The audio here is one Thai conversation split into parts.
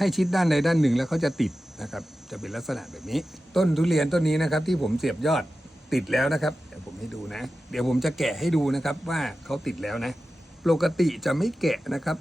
ให้ชิดด้านใดด้านหนึ่งแล้วเขาจะติดนะครับ จะเป็นลักษณะแบบนี้ ต้นทุเรียนต้นนี้นะครับ ที่ผมเสียบยอดติดแล้วนะครับเดี๋ยวผมให้ดูนะ เดี๋ยวผมจะแกะให้ดูนะครับว่าเขาติดแล้วนะ ปกติจะไม่แกะนะครับ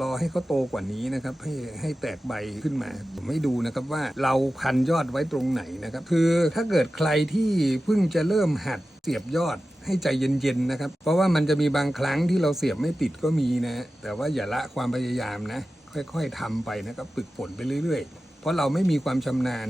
รอให้เขาโตกว่านี้นะครับ ให้ให้แตกใบขึ้นมา ผมให้ดูนะครับว่าเราพันยอดไว้ตรงไหนนะครับ คือถ้าเกิดใครที่เพิ่งจะเริ่มหัดเสียบยอดให้ใจเย็นๆนะครับ เพราะว่ามันจะมีบางครั้งที่เราเสียบไม่ติดก็มีนะ แต่ว่าอย่าละความพยายามนะ ค่อย ๆทำไปนะครับฝึกฝนไปเรื่อย ๆ เพราะเราไม่มีความชำนาญ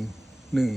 หนึ่ง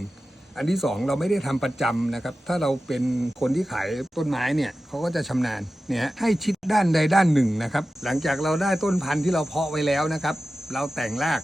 อันที่สองเราไม่ได้ทำประจำนะครับ ถ้าเราเป็นคนที่ขายต้นไม้เนี่ยเขาก็จะชำนาญเนี่ยให้ชิดด้านใดด้านหนึ่งนะครับ หลังจากเราได้ต้นพันธุ์ที่เราเพาะไว้แล้วนะครับ เราแต่งราก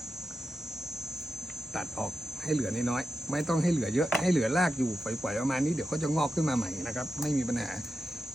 ตัดออกให้เหลือน้อยๆไม่ต้องให้เหลือเยอะให้เหลือรากอยู่ปล่อยๆประมาณนี้เดี๋ยวเขาจะงอกขึ้นมาใหม่นะครับ ไม่มีปัญหา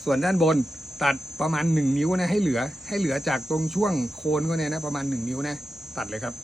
ส่วนด้านบน ตัดประมาณหนึ่งนิ้วนะให้เหลือให้เหลือจากตรงช่วงโคนเขาเนี่ยนะประมาณหนึ่งนิ้วนะ ตัดเลยครับ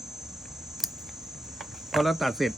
พอเราตัดเสร็จ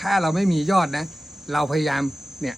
ถ้าเราไม่มียอดนะ เราพยายามเนี่ย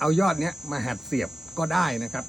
เอายอดเนี้ยมาหัดเสียบก็ได้นะครับ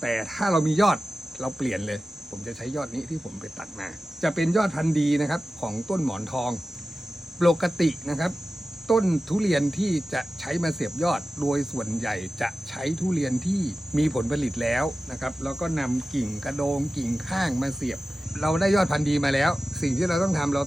แต่ถ้าเรามียอดเราเปลี่ยนเลย ผมจะใช้ยอดนี้ที่ผมไปตัดมา จะเป็นยอดพันธุ์ดีนะครับ ของต้นหมอนทอง ปกตินะครับ ต้นทุเรียนที่จะใช้มาเสียบยอด โดยส่วนใหญ่จะใช้ทุเรียนที่มีผลผลิตแล้วนะครับ แล้วก็นำกิ่งกระโดงกิ่งข้างมาเสียบ เราได้ยอดพันธุ์ดีมาแล้ว สิ่งที่เราต้องทำเรา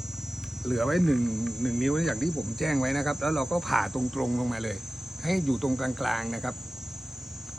เหลือไว้หนึ่งหนึ่งนิ้วนะอย่างที่ผมแจ้งไว้นะครับ แล้วเราก็ผ่าตรงๆลงมาเลย ให้อยู่ตรงกลางๆนะครับ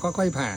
ค่อยๆผ่า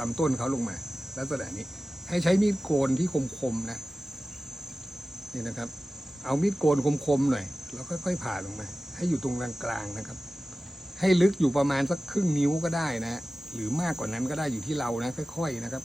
ลำต้นเขาลงมาลักษณะนี้ ให้ใช้มีดโกนที่คมๆนะนี่นะครับ เอามีดโกนคมๆหน่อย แล้วค่อยๆผ่าลงมา ให้อยู่ตรงกลางๆนะครับ ให้ลึกอยู่ประมาณสักครึ่งนิ้วก็ได้นะ หรือมากกว่านั้นก็ได้อยู่ที่เรานะ ค่อย ๆนะครับ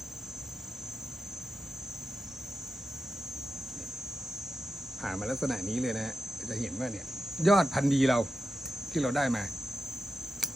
ผ่ามาลักษณะนี้เลยนะ จะเห็นว่าเนี่ย ยอดพันธุ์ดีเราที่เราได้มา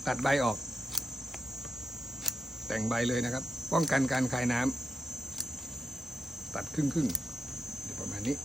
ตัดใบออก แต่งใบเลยนะครับ ป้องกันการคายน้ำตัดครึ่งครึ่งๆเดี๋ยวประมาณนี้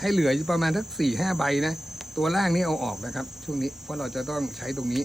ให้เหลือประมาณสักสี่ห้าใบนะ ตัวล่างนี้เอาออกนะครับ ช่วงนี้เพราะเราจะต้องใช้ตรงนี้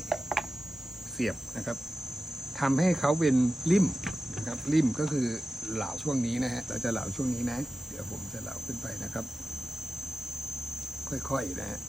เสียบนะครับทำให้เขาเป็นริ่มนะครับริ่มก็คือเหลาช่วงนี้นะฮะเราจะเหลาช่วงนี้นะ เดี๋ยวผมจะเหลาขึ้นไปนะครับ ค่อยๆนะฮะ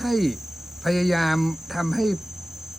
ให้พยายามทำให้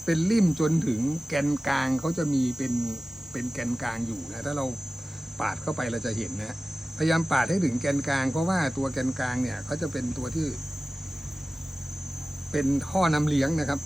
เป็นริ่มจนถึงแกนกลางเขาจะมีเป็นเป็นแกนกลางอยู่นะ ถ้าเราปาดเข้าไปเราจะเห็นนะ พยายามปาดให้ถึงแกนกลาง เพราะว่าตัวแกนกลางเนี่ยเขาจะเป็นตัวที่ เป็นท่อน้ำเลี้ยงนะครับ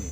นี่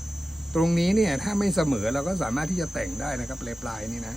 ตรงนี้เนี่ย ถ้าไม่เสมอเราก็สามารถที่จะแต่งได้นะครับปลายๆนี่นะ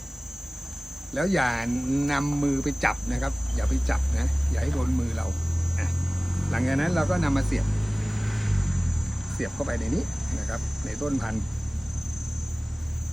แล้วอย่านำมือไปจับนะครับ อย่าไปจับนะอย่าให้โดนมือเราหลังจากนั้นเราก็นำมาเสียบ เสียบเข้าไปในนี้นะครับ ในต้นพันธุ์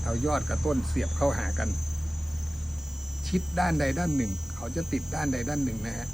เอายอดกับต้นเสียบเข้าหากัน ชิดด้านใดด้านหนึ่ง เขาจะติดด้านใดด้านหนึ่งนะฮะ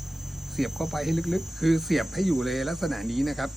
เสียบเข้าไปให้ลึกๆ คือเสียบให้อยู่เลยลักษณะนี้นะครับ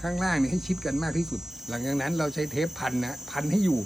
ข้างล่างนี่ให้ชิดกันมากที่สุด หลังจากนั้นเราใช้เทปพันนะพันให้อยู่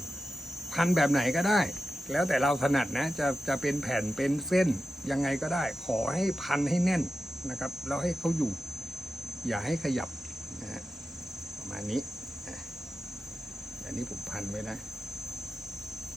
พันแบบไหนก็ได้ แล้วแต่เราถนัดนะจะจะเป็นแผ่นเป็นเส้นยังไงก็ได้ ขอให้พันให้แน่นนะครับแล้วให้เขาอยู่ อย่าให้ขยับนะฮะประมาณนี้อันนี้ผมพันไว้นะ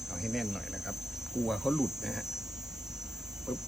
เอาให้แน่นหน่อยนะครับ กลัวเขาหลุดนะฮะปึ๊บ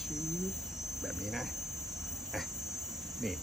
ชื้อ แบบนี้นะอะนี่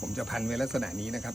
ผมจะพันไว้ลักษณะนี้นะครับ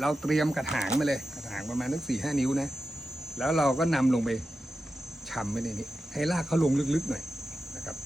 เราเตรียมกระถางมาเลย กระถางประมาณสักสี่ห้านิ้วนะ แล้วเราก็นำลงไปชำไว้ในนี้ ให้รากเขาลงลึกๆหน่อยนะครับ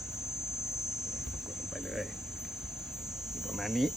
กดลงไปเลยประมาณนี้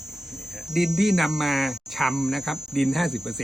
ดินที่นำมาชำนะครับ ดิน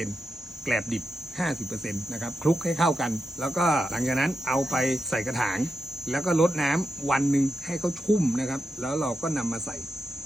50%แกลบดิบ 50%นะครับคลุกให้เข้ากัน แล้วก็หลังจากนั้นเอาไปใส่กระถาง แล้วก็ลดน้ำวันหนึ่งให้เขาชุ่มนะครับ แล้วเราก็นำมาใส่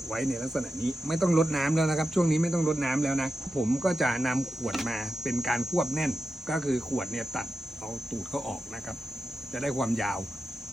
ไว้ในลักษณะนี้ไม่ต้องลดน้ำแล้วนะครับ ช่วงนี้ไม่ต้องลดน้ำแล้วนะ ผมก็จะนำขวดมาเป็นการควบแน่น ก็คือขวดเนี่ยตัดเอาตูดเขาออกนะครับ จะได้ความยาว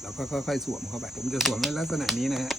แล้วก็ค่อยๆสวมเข้าไป ผมจะสวมในลักษณะนี้นะฮะ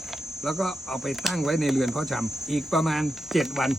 แล้วก็เอาไปตั้งไว้ในเรือนเพาะชำอีกประมาณ 7 วัน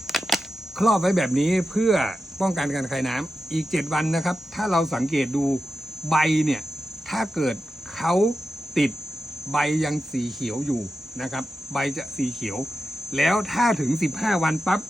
ครอบไว้แบบนี้เพื่อป้องกันการคายน้ำอีก 7 วันนะครับ ถ้าเราสังเกตดูใบเนี่ยถ้าเกิดเขา ติดใบยังสีเขียวอยู่นะครับ ใบจะสีเขียว แล้วถ้าถึง 15 วันปั๊บ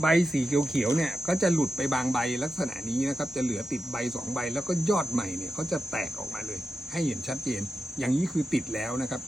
ใบสีเขียวๆเนี่ยก็จะหลุดไปบางใบลักษณะนี้นะครับ จะเหลือติดใบสองใบ แล้วก็ยอดใหม่เนี่ยเขาจะแตกออกมาเลย ให้เห็นชัดเจน อย่างนี้คือติดแล้วนะครับ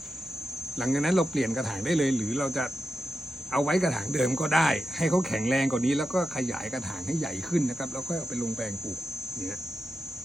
หลังจากนั้นเราเปลี่ยนกระถางได้เลย หรือเราจะเอาไว้กระถางเดิมก็ได้ ให้เขาแข็งแรงกว่านี้ แล้วก็ขยายกระถางให้ใหญ่ขึ้นนะครับ แล้วค่อยเอาไปลงแปลงปลูกเนี่ย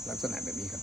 ลักษณะแบบนี้ครับ